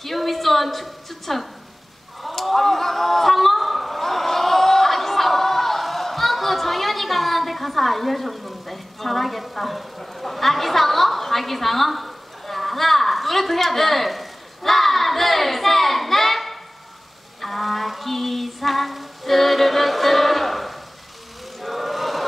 귀요미소원 추, 추천. 상어? 아기 상어. 아, 그거 정연이가 나한테 가사 알려줬는데. 잘하겠다. 아기 상어? 아기 상어? 하나, 노래도 해야 돼. 하나, 둘, 셋, 넷. 아기 상 뚜루루 뚜루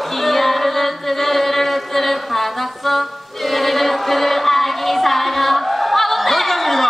기야르르 뚜루루 뚜루 바닷속 뚜루루 뚜루 아기 상어 아 못해 여기까지입니다.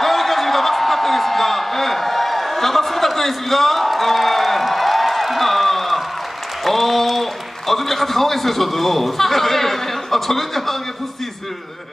네, 여기까지입니다. 박수 부탁드리겠습니다. 네. 부탁드리겠습니다. 네. 자, 어, 어, 좀 약간 당황했어요, 저도. 아? 아, 정현양의 포스트잇을. 네.